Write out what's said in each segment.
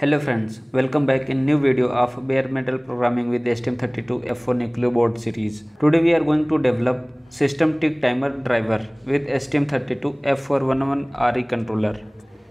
Hello friends, welcome back in new video of bare metal programming with STM32 F4 Nucleo board series. Today we are going to develop system tick timer driver with STM32 F411RE controller.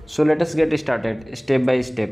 So let us get started step by step.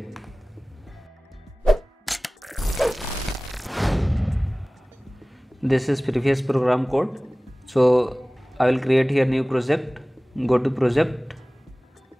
This is previous program code. So I will create here new project, go to project,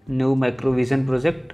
new µVision project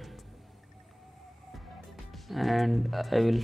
and I will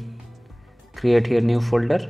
create here new folder.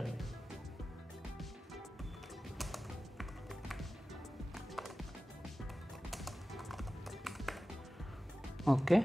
Okay.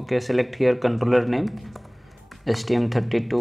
Okay select here controller name stm32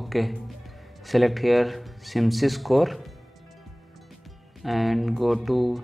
okay. Select here CMSIS core and go to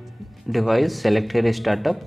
device select here startup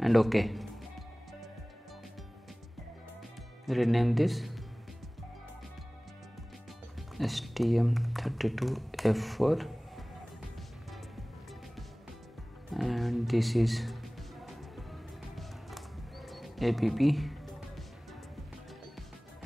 and okay. Rename this stm32f4 and this is app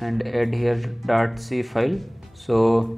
and add here dot c file. So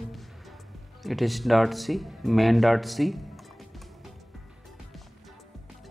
it is dot c main dot c.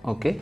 Okay.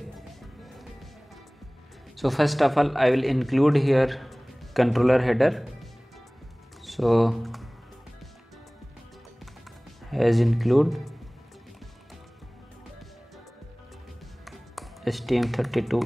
So first of all i will include here controller header. So as include stm32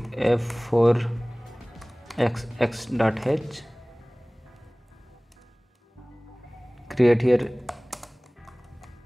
create here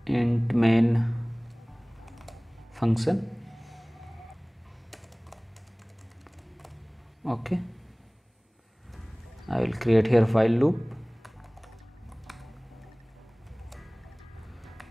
int main function. Okay. I will create here while loop.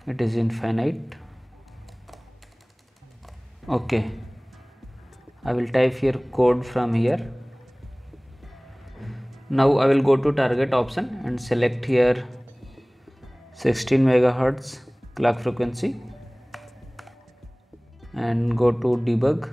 It is infinite. Okay. I will type here code from here. Now I will go to target option and select here 16 megahertz clock frequency and go to debug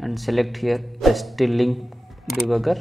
and select here ST-Link debugger.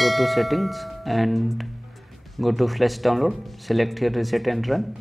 Go to settings and go to flash download. Select here reset and run.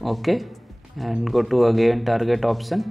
Ok. And go to again target option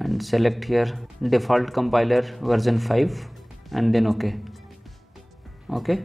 and select here default compiler version 5 and then ok. Okay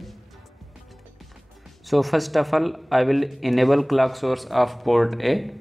so first of all i will enable clock source of port a.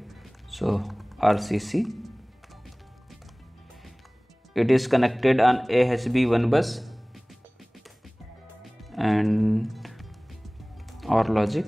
So rcc it is connected on ahb1 bus. And or logic.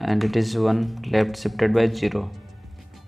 And it is one left shifted by 0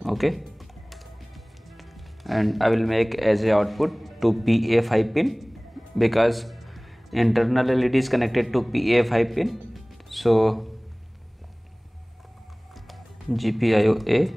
okay. And i will make as a output to pa5 pin because internal LED is connected to PA5 pin. So GPIO A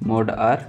mode R.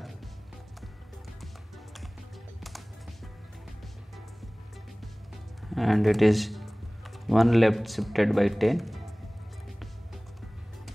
And it is one left shifted by 10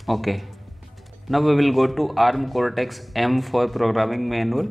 okay. Now we will go to ARM Cortex M4 programming manual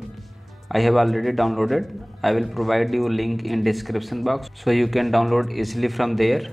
I have already downloaded. I will provide you link in description box so you can download easily from there.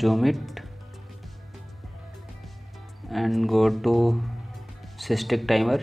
Zoom it and go to SysTick timer.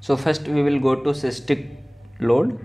So first we will go to SysTick load.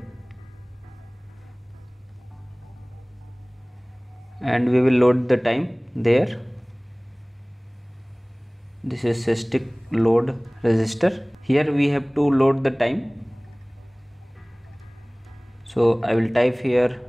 And we will load the time there this is SysTick load register here we have to load the time. So I will type here.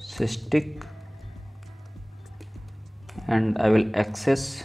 SysTick and I will access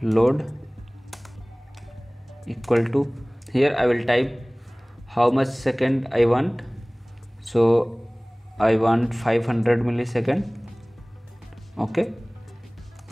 load equal to here I will type how much second I want. So I want 500 millisecond. Okay.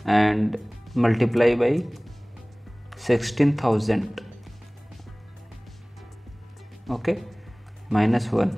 And multiply by 16000 okay. Minus 1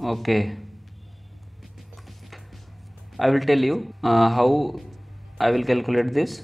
okay. I will tell you uh, how I will calculate this.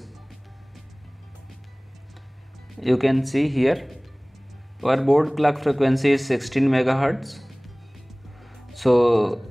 You can see here our board clock frequency is 16 megahertz. So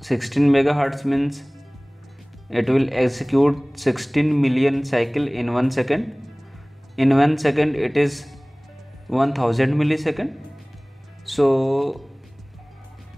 16 megahertz means it will execute 16 million cycle in one second. In one second it is 1000 millisecond. So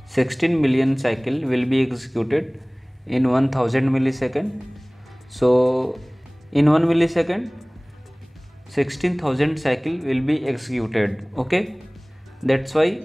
16 million cycle will be executed in 1000 millisecond. So in 1 millisecond 16000 cycle will be executed okay? That's why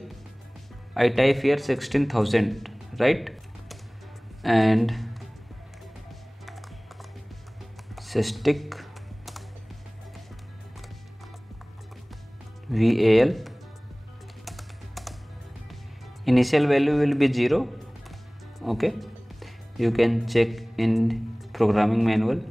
I type here 16000 right? And SysTick VAL initial value will be 0 okay? You can check in programming manual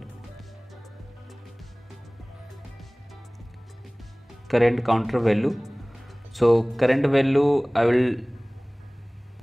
current counter value. So current value I will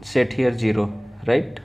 set here 0 right?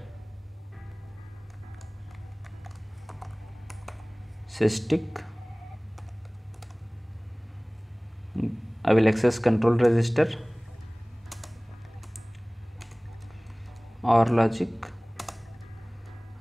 SysTick I will access control register. Or logic.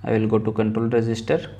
I will go to control register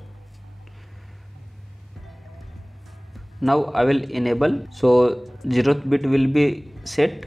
now I will enable. So 0th bit will be set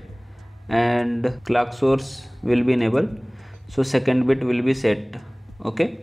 and clock source will be enabled. So second bit will be set. Okay?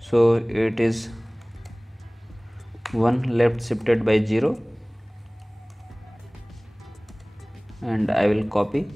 So it is 1 left shifted by 0 and I will copy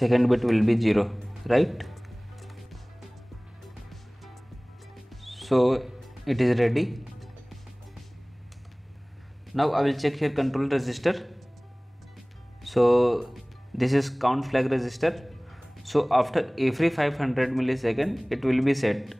second bit will be 0 right? So it is ready. Now I will check here control register. So this is count flag register. So after every 500 millisecond it will be set.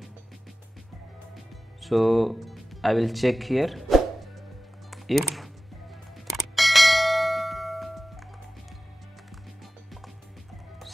So I will check here. If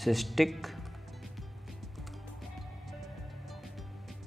SysTick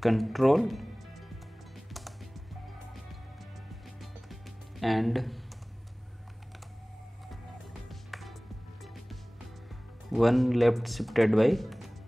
control and one left shifted by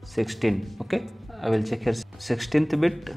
16 okay? I will check here. 16th bit.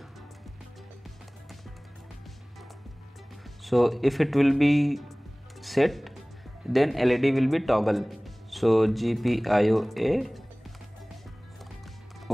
So if it will be set then LED will be toggle. So GPIOA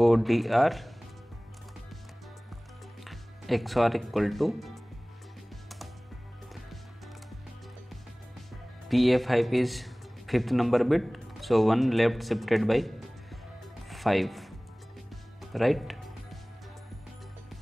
ODR XOR equal to PF5 is fifth number bit so one left shifted by 5 right?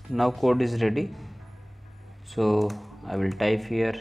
Now code is ready. So I will type here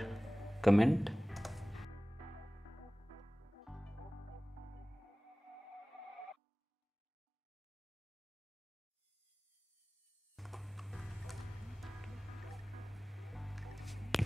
comment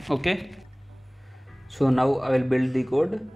okay. So now I will build the code.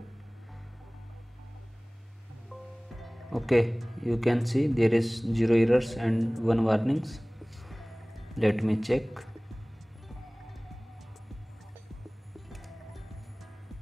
Okay you can see there is zero errors and one warnings. Let me check.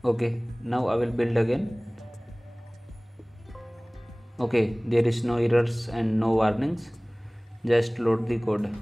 Okay now I will build again. Okay there is no errors and no warnings. Just load the code.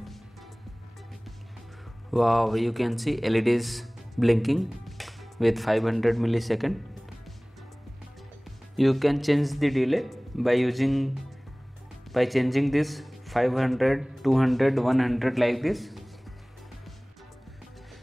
Wow you can see LEDs blinking with 500 millisecond. You can change the delay by using by changing this 500 200 100 like this.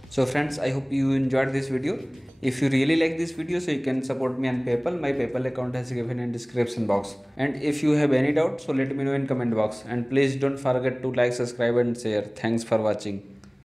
So friends i hope you enjoyed this video. If you really like this video so you can support me on paypal. My paypal account has given in description box. And if you have any doubt so let me know in comment box. And please don't forget to like subscribe and share. Thanks for watching